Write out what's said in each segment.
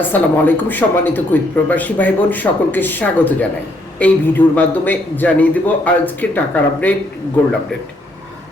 আসসালামু আলাইকুম, সম্মানিত কুইত প্রবাসী ভাই বোন সকলকে স্বাগত জানাই। এই ভিডিওর মাধ্যমে জানিয়ে দেব আজকে টাকার আপডেট গোল্ড আপডেট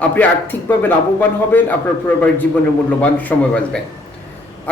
আপনি আর্থিকভাবে লাভবান হবেন, আপনার প্রবাস জীবনের মূল্যবান সময় বাঁচবে।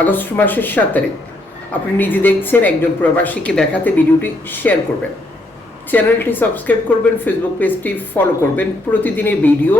আগস্ট মাসের সাত তারিখ। আপনি নিজে দেখছেন, একজন প্রবাসীকে দেখাতে ভিডিওটি শেয়ার করবেন। চ্যানেলটি সাবস্ক্রাইব করবেন ফেসবুক পেজটি ফলো করবেন প্রতিদিনের ভিডিও,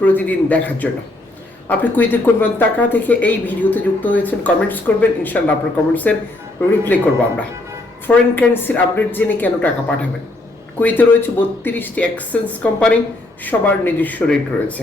প্রতিদিন দেখার জন্য। আপনি কুইতের কোন কোন টাকা থেকে এই ভিডিওতে যুক্ত হয়েছেন কমেন্টস করবেন ইনশাল্লাহ আপনার কমেন্টসের রিপ্লাই করব আমরা। ফরেন কারেন্সির আপডেট জেনে কেন টাকা পাঠাবেন? কুইতে রয়েছে বত্রিশটি এক্সচেঞ্জ কোম্পানি সবার নিজস্ব রেট রয়েছে।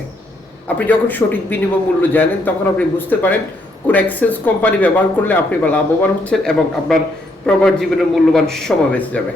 আপনি যখন সঠিক বিনিময় মূল্য জানেন, তখন আপনি বুঝতে পারেন কোন এক্সচেঞ্জ কোম্পানি ব্যবহার করলে আপনি লাভবান হচ্ছেন এবং আপনার প্রবার জীবনের মূল্যবান সময় বেঁচে যাবে।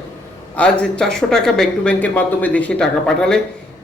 আজ চারশো টাকা ব্যাংক টু ব্যাংকের মাধ্যমে দেশে টাকা পাঠালে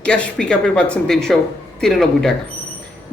ক্যাশ পিক আপে পাচ্ছেন তিনশো তিরানব্বই টাকা।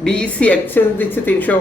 বিইসি এক্সচেঞ্জ দিচ্ছে তিনশো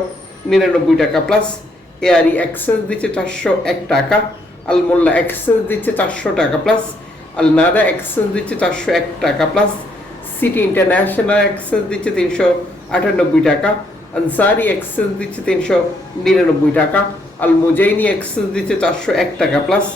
নিরানব্বই টাকা প্লাস এআরই এক্সচেঞ্জ দিচ্ছে চারশো এক টাকা আলমোল্লা এক্সচেঞ্জ দিচ্ছে চারশো টাকা প্লাস আল নাদা এক্সচেঞ্জ দিচ্ছে চারশো এক টাকা প্লাস সিটি ইন্টারন্যাশনাল এক্সচেঞ্জ দিচ্ছে তিনশো আটানব্বই টাকা আনসারি এক্সচেঞ্জ দিচ্ছে তিনশো নিরানব্বই টাকা আল মুজাইনি এক্সচেঞ্জ দিচ্ছে চারশো এক টাকা প্লাস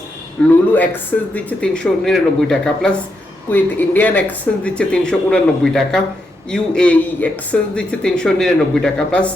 লুলু এক্সচেঞ্জ দিচ্ছে তিনশো নিরানব্বই টাকা প্লাস কুইথ ইন্ডিয়ান এক্সচেঞ্জ দিচ্ছে তিনশো উনানব্বই টাকা ইউএই এক্সচেঞ্জ দিচ্ছে তিনশো নিরানব্বই টাকা প্লাস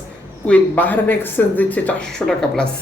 কুইথ বাহারান এক্সচেঞ্জ দিচ্ছে চারশো টাকা প্লাস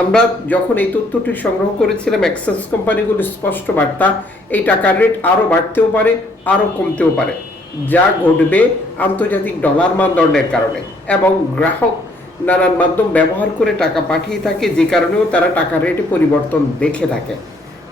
আমরা যখন এই তথ্যটি সংগ্রহ করেছিলাম এক্সচেঞ্জ কোম্পানিগুলো স্পষ্ট বার্তা, এই টাকার রেট আরও বাড়তেও পারে আরও কমতেও পারে। যা ঘটবে আন্তর্জাতিক ডলার মানদণ্ডের কারণে। এবং গ্রাহক নানান মাধ্যম ব্যবহার করে টাকা পাঠিয়ে থাকে, যে কারণেও তারা টাকার রেটে পরিবর্তন দেখে থাকে।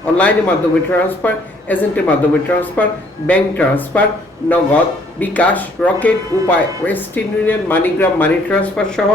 অনলাইনের মাধ্যমে ট্রান্সফার এজেন্টের মাধ্যমে transfer bank transfer Nagad, bKash, Rocket, Upay Western Union MoneyGram money transfer সহ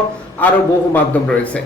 আরও বহু মাধ্যম রয়েছে,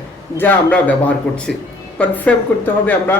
যা আমরা ব্যবহার করছি। কনফার্ম করতে হবে আমরা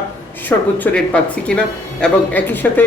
সর্বোচ্চ রেট পাচ্ছি কিনা এবং একই সাথে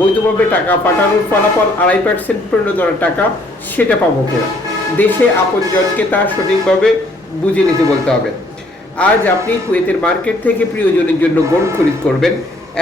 বৈধভাবে টাকা পাঠানোর ফলাফল আড়াই পার্সেন্ট প্রণোদনার টাকা সেটা পাবো কিনা। দেশে আপনজনকে তা সঠিকভাবে বুঝে নিতে বলতে হবে। আজ আপনি কুয়েতের মার্কেট থেকে প্রিয়জনের জন্য গোল্ড খরিদ করবেন।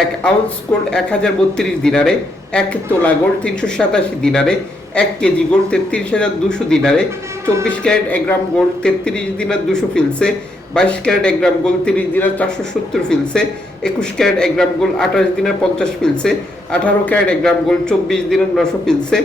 এক আউন্স গোল্ড এক হাজার বত্রিশ দিনারে, এক তোলা গোল্ড তিনশো সাতাশি দিনারে, এক কেজি গোল্ড তেত্রিশ হাজার দুশো দিনারে, চব্বিশ ক্যারেট এক গ্রাম গোল্ড তেত্রিশ দিনার দুশো ফিলসে, বাইশ ক্যারেট এক গ্রাম গোল্ড তিরিশ দিনার চারশো সত্তর ফিলসে, একুশ ক্যারেট এক গ্রাম গোল্ড আঠাশ দিনার পঞ্চাশ ফিলসে, আঠারো ক্যারেট এক গ্রাম গোল্ড চব্বিশ দিনের নশো ফিলসে,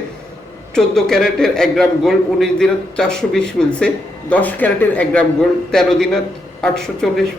চোদ্দ ক্যারেটের এক গ্রাম গোল্ড উনিশ দিনের চারশো বিশ মিলছে দশ ক্যারেটের এক গ্রাম গোল্ড তেরো দিনের আটশো চল্লিশ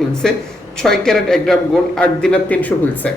ছয় ক্যারেট এক গ্রাম গোল্ড আট দিনের তিনশো মিলছে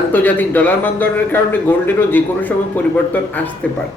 আন্তর্জাতিক ডলার মানদণ্ডের কারণে গোল্ডেরও যে কোনো সময় পরিবর্তন আসতে পারে।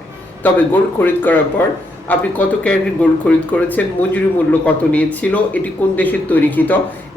তবে গোল্ড খরিদ করার পর আপনি কত ক্যারেটের গোল্ড খরিদ করেছেন, মজুরি মূল্য কত নিয়েছিল, এটি কোন দেশের তৈরিকৃত,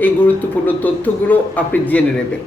এই গুরুত্বপূর্ণ তথ্যগুলো আপনি জেনে নেবেন।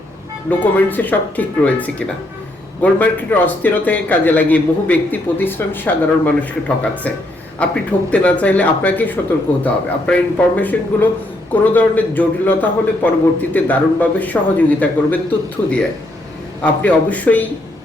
ডকুমেন্টসে সব ঠিক রয়েছে কিনা। গোল্ড মার্কেটের অস্থিরতাকে কাজে লাগিয়ে বহু ব্যক্তি, প্রতিষ্ঠান, সাধারণ মানুষকে ঠকাচ্ছে। আপনি ঠকতে না চাইলে আপনাকে সতর্ক হতে হবে। আপনার ইনফরমেশনগুলো কোনো ধরনের জটিলতা হলে পরবর্তীতে দারুণভাবে সহযোগিতা করবেন তথ্য দিয়ে। আপনি অবশ্যই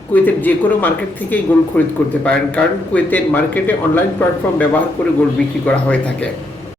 কুয়েতের যে কোনো মার্কেট থেকেই গোল্ড খরিদ করতে পারেন, কারণ কুয়েতের মার্কেটে অনলাইন প্ল্যাটফর্ম ব্যবহার করে গোল্ড বিক্রি করা হয়ে থাকে।